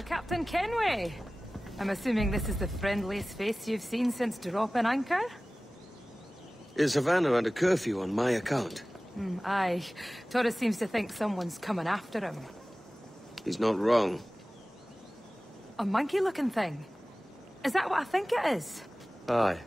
Ah, Captain Kenway. I'm assuming this is the friendliest face you've seen since dropping anchor? Is Havana under curfew on my account? Mm, aye. Torres seems to think someone's coming after him. He's not wrong. A monkey-looking thing? Is that what I think it is? Aye.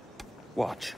Watch.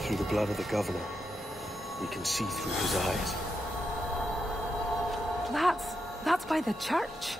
Through the blood of the Governor, we can see through his eyes. That's... that's by the church.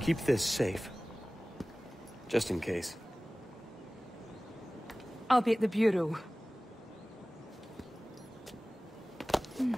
Keep this safe. Just in case. I'll be at the Bureau. Hmm.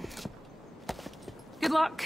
Good luck.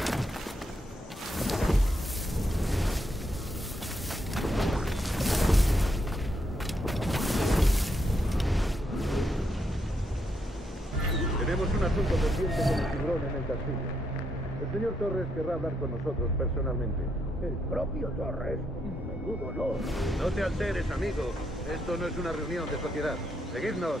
Torres querrá hablar con nosotros personalmente. ¿El propio Torres? Menudo honor. No te alteres, amigo. Esto no es una reunión de sociedad. Seguidnos.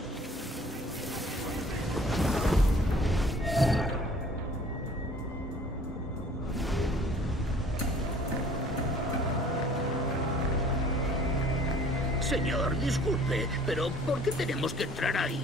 Señor, disculpe, pero ¿por qué tenemos que entrar ahí?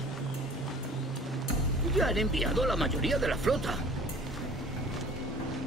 Ya han enviado a la mayoría de la flota.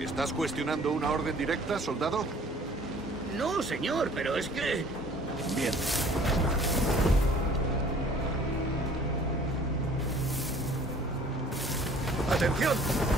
¿Estás cuestionando una orden directa, soldado? No, señor, pero es que... Bien. ¡Atención!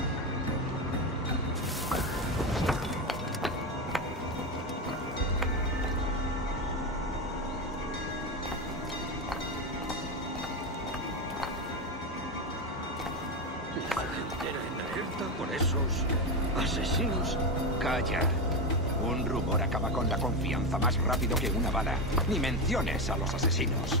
Que una bala. Ni menciones a los asesinos.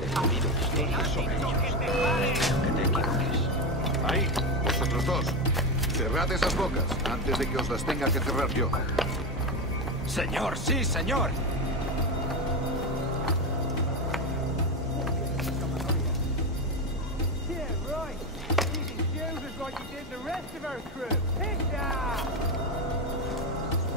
He oído historias sobre ellos. Que te equivoques. Ahí, vosotros dos. Cerrad esas bocas antes de que os las tenga que cerrar yo. Señor, sí, señor.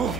Oh,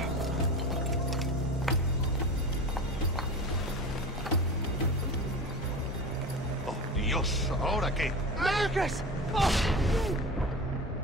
Dios, ¿ahora qué? ¡Marcus! Oh.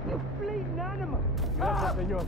You bleeding animal. Gracias, señor.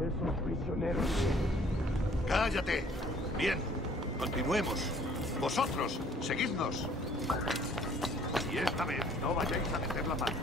Esos prisioneros. ¡Cállate! Bien, continuemos. Vosotros, seguidnos. Y esta vez no vayáis a meter la mano.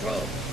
Whoa.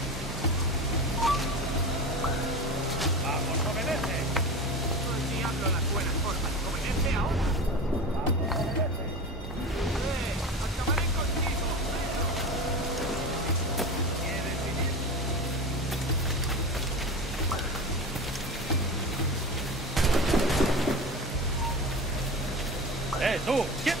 Tú, ¿qué?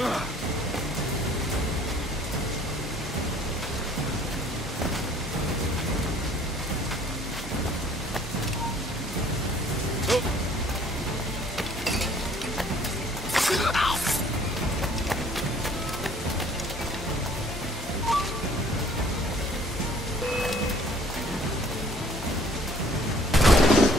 Huh.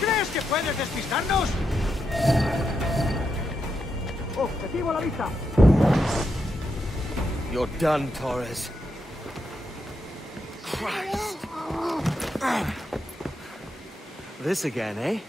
¿Crees que puedes despistarnos? Objetivo a la vista. You're done, Torres. Christ. This again, eh?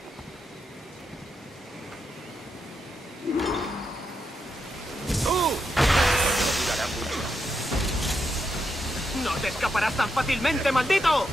Te escaparás tan fácilmente, maldito!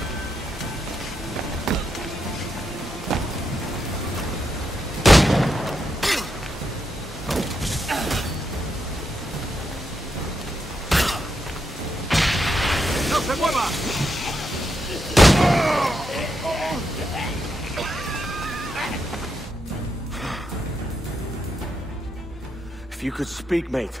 You could speak, mate,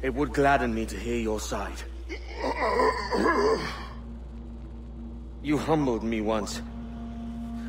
it would gladden me to hear your side. You humbled me once,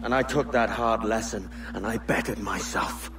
and I took that hard lesson and I bettered myself.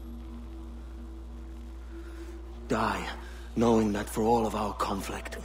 Die, knowing that for all of our conflict,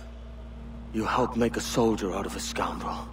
you helped make a soldier out of a scoundrel.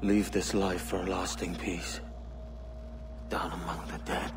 Leave this life for a lasting peace, down among the dead.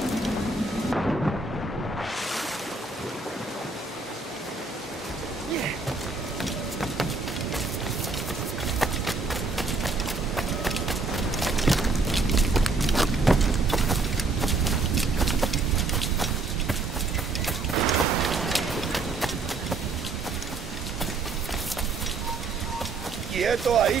¡Quieto ahí!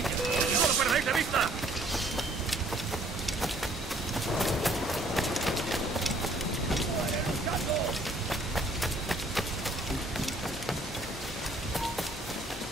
¡No lo perdáis de vista!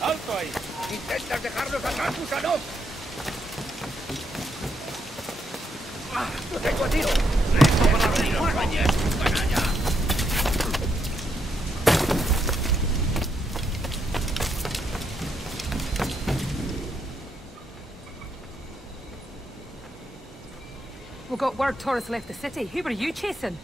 ¡Alto ahí! ¿Intentas dejarnos atrás, Gusanov? ¡Ah! ¡Lo tengo tiro! We got word Torres left the city. Who were you chasing?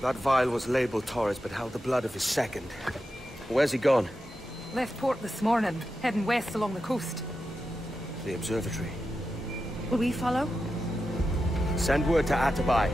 That vial was labeled Torres, but held the blood of his second. Where's he gone? Left port this morning, heading west along the coast. The observatory. Will we follow? Send word to Atabai.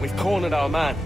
We've cornered our man.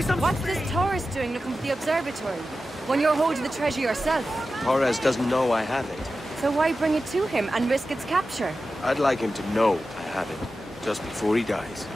What's this Torres doing looking for the observatory? When you're holding the treasure yourself? Torres doesn't know I have it. So why bring it to him and risk its capture? I'd like him to know I have it, just before he dies.